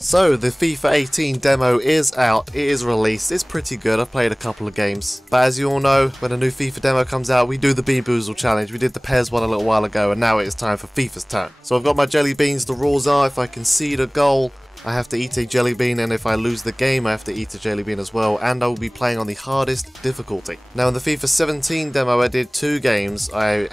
So, the FIFA 18 demo is out, it is released, it's pretty good, I've played a couple of games. But as you all know, when a new FIFA demo comes out, we do the Bean Boozle challenge, we did the PES one a little while ago, and now it is time for FIFA's turn. So I've got my jelly beans, the rules are, if I concede a goal, I have to eat a jelly bean and if I lose the game I have to eat a jelly bean as well and I will be playing on the hardest difficulty. Now in the FIFA 17 demo I did two games. I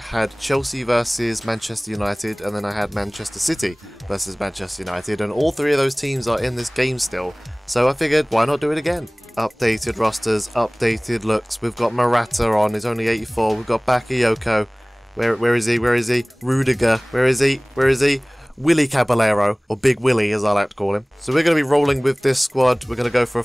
had Chelsea versus Manchester United and then I had Manchester City versus Manchester United and all three of those teams are in this game still. So I figured why not do it again? Updated rosters, updated looks. We've got Morata on, he's only 84. We've got Bakayoko. Where, where is he? Where is he? Rudiger. Where is he? Where is he? Willy Caballero, or Big Willy as I like to call him. So we're going to be rolling with this squad. We're going to go for a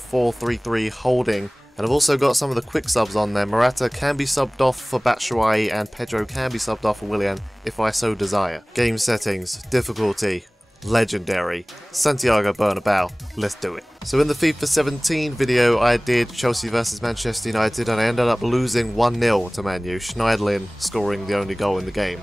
4-3-3 holding. And I've also got some of the quick subs on there. Morata can be subbed off for Batshuayi and Pedro can be subbed off for Willian if I so desire. Game settings, difficulty, legendary, Santiago Bernabeu, let's do it. So in the FIFA 17 video I did Chelsea versus Manchester United and I ended up losing 1-0 to Man U, Schneiderlin scoring the only goal in the game.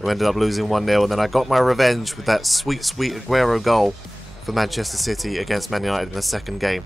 We ended up losing 1-0 and then I got my revenge with that sweet, sweet Aguero goal for Manchester City against Man United in the second game.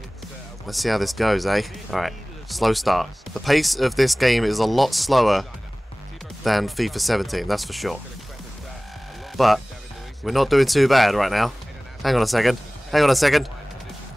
Let's see how this goes, eh? Alright, slow start. The pace of this game is a lot slower than FIFA 17, that's for sure. But, we're not doing too bad right now. Hang on a second. Hang on a second.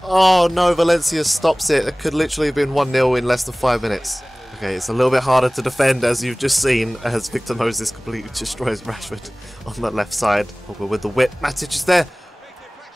Oh no, Valencia stops it. It could literally have been 1-0 in less than 5 minutes. Okay, it's a little bit harder to defend as you've just seen as Victor Moses completely destroys Rashford on that left side. Oh, with the whip, Matic is there.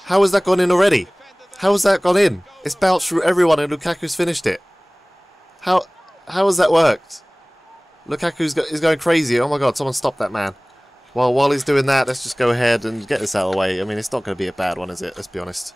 How has that gone in already? How has that gone in? It's bounced through everyone and Lukaku's finished it. How how has that worked? Lukaku's go is going crazy. Oh my god, someone stop that man. Well, while he's doing that, let's just go ahead and get this out of the way. I mean, it's not going to be a bad one, is it? Let's be honest.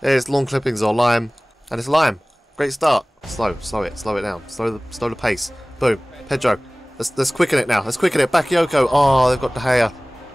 It's long clippings or lime, and it's lime. Great start. Slow, slow it, slow it down. Slow the, slow the pace. Boom. Pedro. Let's, let's quicken it now. Let's quicken it. Bakayoko. Oh, they've got De Gea.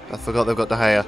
I forgot they've got De Gea.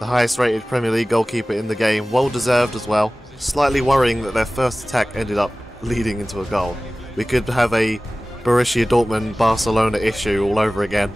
The highest rated Premier League goalkeeper in the game. Well deserved as well. Slightly worrying that their first attack ended up leading into a goal. We could have a Borussia Dortmund Barcelona issue all over again.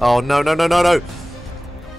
Oh, no, no, no, no, no.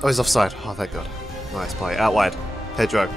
Oh, he's offside. Oh, thank God. Nice play. Out wide. Pedro.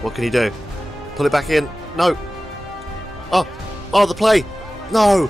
What can he do? Pull it back in. No. Oh, oh, the play. No.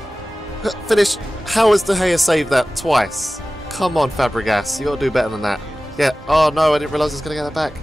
Finish. How has De Gea saved that twice? Come on, Fabregas. You got to do better than that. Yeah. Oh, no, I didn't realise I was to get that back.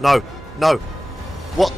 No. No. What?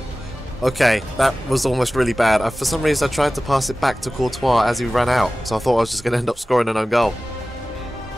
Okay, that was almost really bad. I, for some reason, I tried to pass it back to Courtois as he ran out, so I thought I was just to end up scoring an own goal.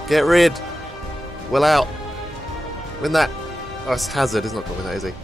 Get rid. Will out. Win that. Oh, it's Hazard. He's not going to win that, is he?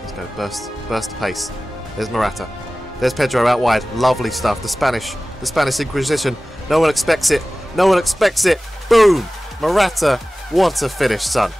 Let's go. Burst. Burst pace. There's Morata. There's Pedro out wide. Lovely stuff. The Spanish. The Spanish Inquisition. No one expects it. No one expects it. Boom. Morata. What a finish, son.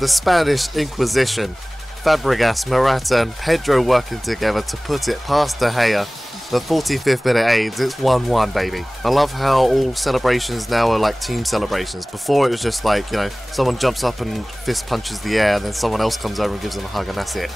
The Spanish Inquisition. Fabregas, Morata and Pedro working together to put it past De Gea. The 45th minute AIDS, it's 1-1 baby. I love how all celebrations now are like team celebrations. Before it was just like, you know, someone jumps up and fist punches the air and then someone else comes over and gives them a hug and that's it.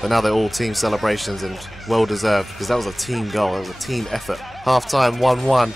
But now they're all team celebrations and well deserved because that was a team goal, that was a team effort. Half time 1-1.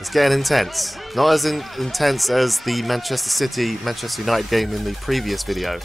It's getting intense. Not as in intense as the Manchester City Manchester United game in the previous video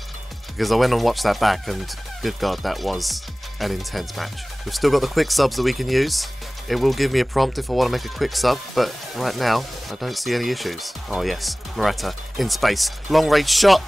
because I went and watched that back and good god that was an intense match. We've still got the quick subs that we can use. It will give me a prompt if I want to make a quick sub, but right now I don't see any issues. Oh yes, Morata in space. Long range shot,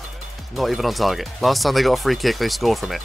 not even on target. Last time they got a free kick they scored from it.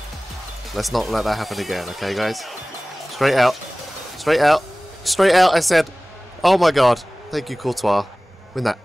Let's not let that happen again, okay guys? Straight out. Straight out. Straight out, I said. Oh my god. Thank you, Courtois. Win that.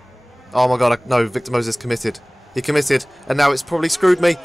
Oh my god, I, no, Victor Moses committed. He committed, and now it's probably screwed me.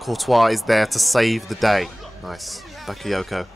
Courtois is there to save the day. Nice. Bakayoko.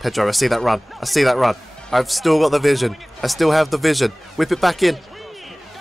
Pedro, I see that run. I see that run. I've still got the vision. I still have the vision. Whip it back in.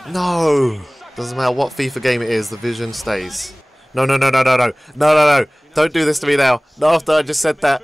No. Doesn't matter what FIFA game it is, the vision stays. No, no, no, no, no, no. No, no, no. Don't do this to me now. Not after I just said that.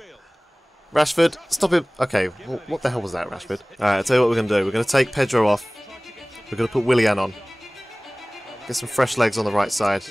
Rashford, stop him. Okay, what the hell was that, Rashford? Alright, I'll tell you what we're going to do. We're going to take Pedro off. We're going to put Willian on. Get some fresh legs on the right side.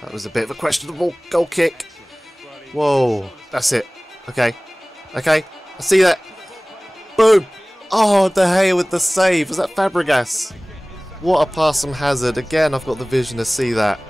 That was a bit of a questionable goal kick. Whoa, that's it. Okay, okay, I see that. Boom. Oh, De Gea with the save. Was that Fabregas? What a pass from Hazard. Again, I've got the vision to see that.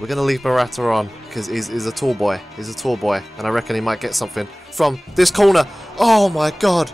We're going to leave Morata on. because he's, he's a tall boy. He's a tall boy, and I reckon he might get something from this corner. Oh my god,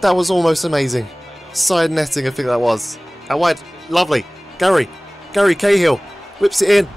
that was almost amazing. Side netting, I think that was. Out wide, lovely. Gary, Gary Cahill whips it in.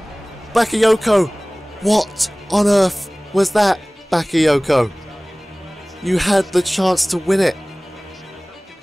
Bakayoko, what on earth was that, Bakayoko? You had the chance to win it.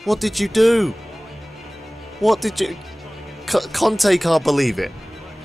What did you do? What did you... Conte can't believe it.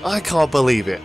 I can't believe it.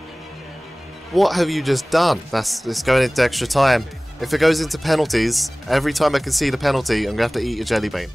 What have you just done? That's it's going into extra time. If it goes into penalties, every time I can see the penalty, I'm going to have to eat a jelly bean.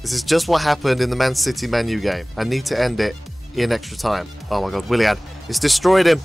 This is just what happened in the Man City Man U game. I need to end it in extra time. Oh my god, Willian. It's destroyed him.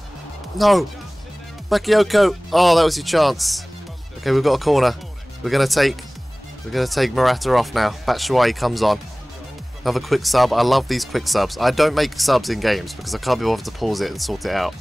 No. Bakayoko. Oh, that was your chance. Okay, we've got a corner. We're going to take we're going to take Morata off now. Batshuayi comes on. Another quick sub. I love these quick subs. I don't make subs in games because I can't be bothered to pause it and sort it out.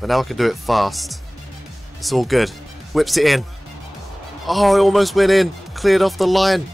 But now I can do it fast. It's all good. Whips it in. Oh, it almost went in. Cleared off the line.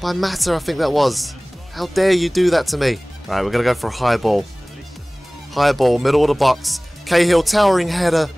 By Mata, I think that was. How dare you do that to me? Alright, we're going to go for a high ball. High ball, middle of the box. Cahill, towering header.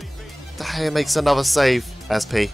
De Gea makes another save. Azpi.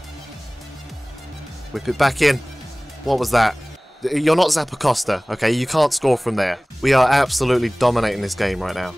Whip it back in. What was that? You're not Zappacosta, okay? You can't score from there. We are absolutely dominating this game right now.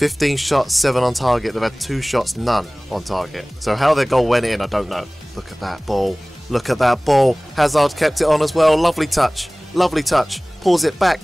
15 shots, 7 on target. They've had 2 shots, none on target. So how their goal went in, I don't know. Look at that ball. Look at that ball. Hazard kept it on as well. Lovely touch. Lovely touch. Pulls it back.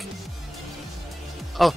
Oh.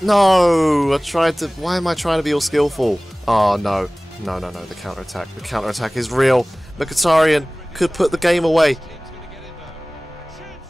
No! I tried to... Why am I trying to be all skillful? Oh, no. No, no, no. The counter-attack. The counter-attack is real. Mkhitaryan could put the game away.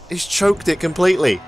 He's choked it completely.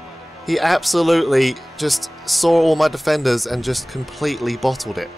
He absolutely just saw all my defenders and just completely bottled it.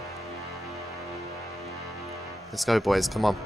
Let's go, boys. Come on.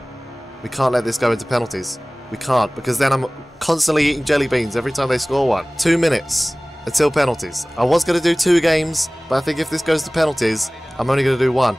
We can't let this go into penalties. We can't, because then I'm constantly eating jelly beans every time they score one. Two minutes until penalties. I was going to do two games, but I think if this goes to penalties, I'm only going to do one.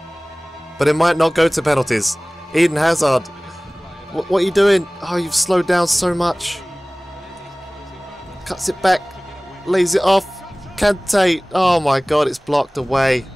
But it might not go to penalties. Eden Hazard. What, what are you doing? Oh, you've slowed down so much. Cuts it back. Lays it off. Kante. Oh my god, it's blocked away.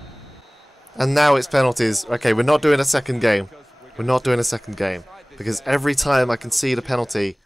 And now it's penalties. Okay, we're not doing a second game. We're not doing a second game. Because every time I can see the penalty,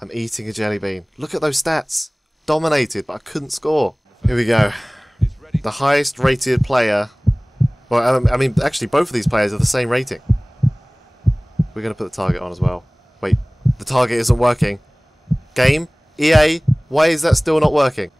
I'm eating a jelly bean. Look at those stats. Dominated, but I couldn't score. Here we go. The highest rated player... Well, um, I mean, actually, both of these players are the same rating. We're going to put the target on as well. Wait, the target isn't working. Game? EA? Why is that still not working?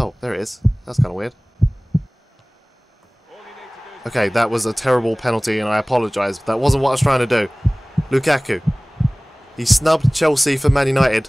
Oh, there it is. That's kind of weird. Okay, that was a terrible penalty and I apologise. That wasn't what I was trying to do. Lukaku. He snubbed Chelsea for Man United.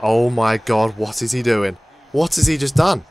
Oh my god, what is he doing? What has he just done?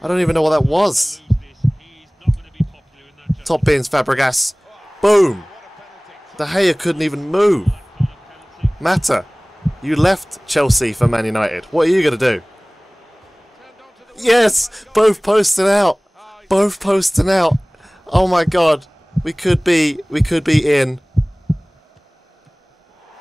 I don't even know what that was. Top bins, Fabregas. Boom! De Gea couldn't even move. Mata, you left Chelsea for Man United. What are you going to do? Yes! Both posting out. Both posting out. Oh my god. We could be, we could be in.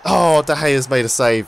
Oh, De Gea's made a save.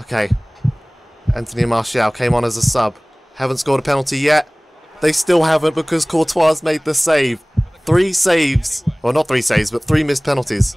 Okay. Anthony Martial came on as a sub. Haven't scored a penalty yet. They still haven't because Courtois made the save. Three saves. Well, not three saves, but three missed penalties.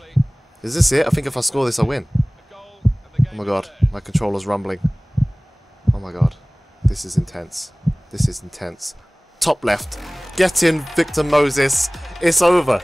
Is this it? I think if I score this, I win. Oh my god, my controller's rumbling. Oh my god. This is intense. This is intense. Top left. Get in, Victor Moses. It's over.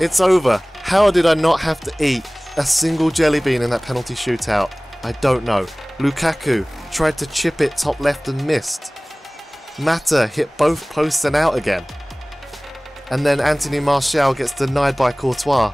It's over. How did I not have to eat a single jelly bean in that penalty shootout? I don't know. Lukaku tried to chip it top left and missed. Mata hit both posts and out again. And then Anthony Martial gets denied by Courtois.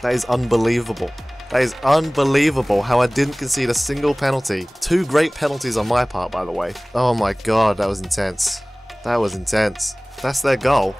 That is unbelievable. That is unbelievable how I didn't concede a single penalty. Two great penalties on my part, by the way. Oh my god, that was intense. That was intense. That's their goal.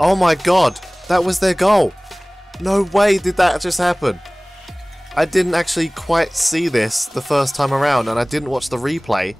Oh my god, that was their goal. No way did that just happen. I didn't actually quite see this the first time around and I didn't watch the replay.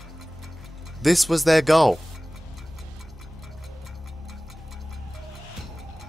This was their goal.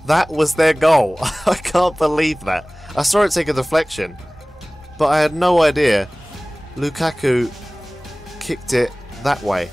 That was their goal. I can't believe that. I saw it take a deflection, but I had no idea Lukaku kicked it that way.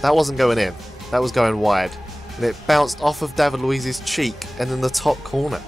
That wasn't going in. That was going wide. and it bounced off of David Luiz's cheek and in the top corner.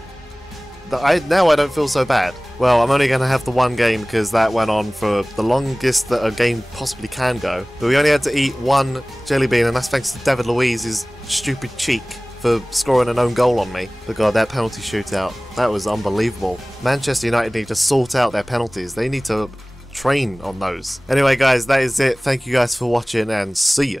I, now I don't feel so bad. Well, I'm only going to have the one game because that went on for the longest that a game possibly can go. But we only had to eat one jelly bean, and that's thanks to David Luiz's stupid cheek for scoring an own goal on me. But god, that penalty shootout, that was unbelievable. Manchester United need to sort out their penalties. They need to train on those. Anyway guys, that is it. Thank you guys for watching and see ya.